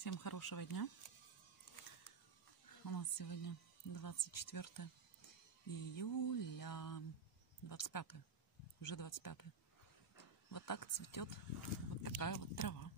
Всем хорошего дня. У нас сегодня 24 июля. 25. Уже 25. Вот так цветет вот такая вот трава.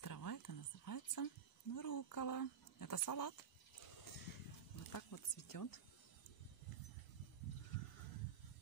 Трава это называется рукола. Это салат. Вот так вот цветет.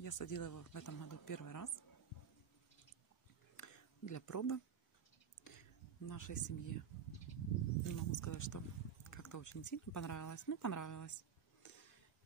Я садила его в этом году первый раз для пробы нашей семье. Не могу сказать, что как-то очень сильно понравилось, но понравилось.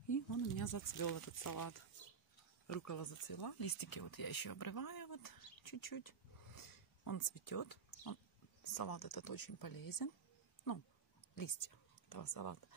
И он у меня зацвел этот салат. Рукола зацвела. Листики вот я еще обрываю вот чуть-чуть. Он цветет. Он, салат этот очень полезен. Ну, листья этого салата.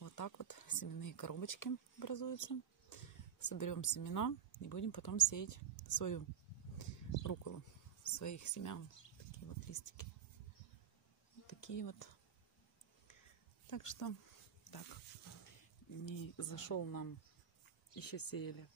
Вот так вот семенные коробочки образуются. Соберем семена и будем потом сеять свою руколу своих семян. Такие вот листики. Такие вот. Так что, так, не зашел нам, еще сеяли.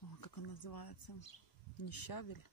О, как он называется? Не щавель.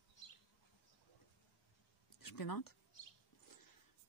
Шпинат.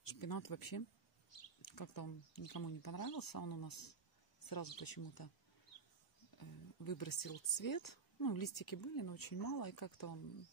Шпинат вообще как-то он никому не понравился. Он у нас сразу почему-то э, выбросил цвет. Ну, листики были, но очень мало. И как-то он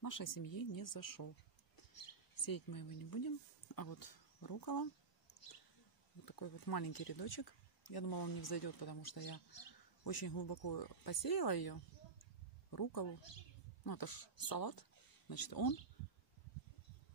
нашей семье не зашел. Сеять мы его не будем. А вот рукола. Вот такой вот маленький рядочек. Я думала, он не взойдет, потому что я очень глубоко посеяла ее. Руколу. Ну, это ж салат. Значит, он.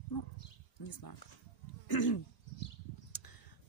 Ну, не знаю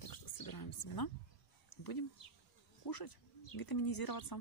так что собираем семена. Будем кушать, витаминизироваться.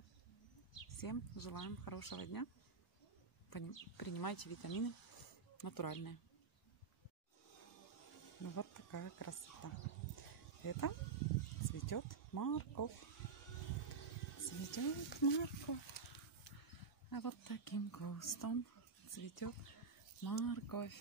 Всем желаем хорошего дня принимайте витамины натуральные. Ну, вот такая красота. Это цветет морковь. Цветет морковь. А вот таким кустом цветет морковь.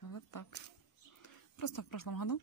Вот так. Просто в прошлом году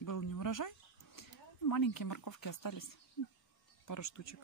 был не урожай. Маленькие морковки остались. Пару штучек.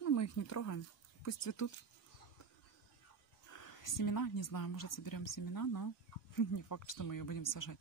Но мы их не трогаем. Пусть цветут. Семена, не знаю, может соберем семена, но не факт, что мы ее будем сажать.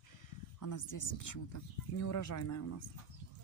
Она здесь почему-то не урожайная у нас.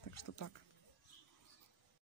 Так что так.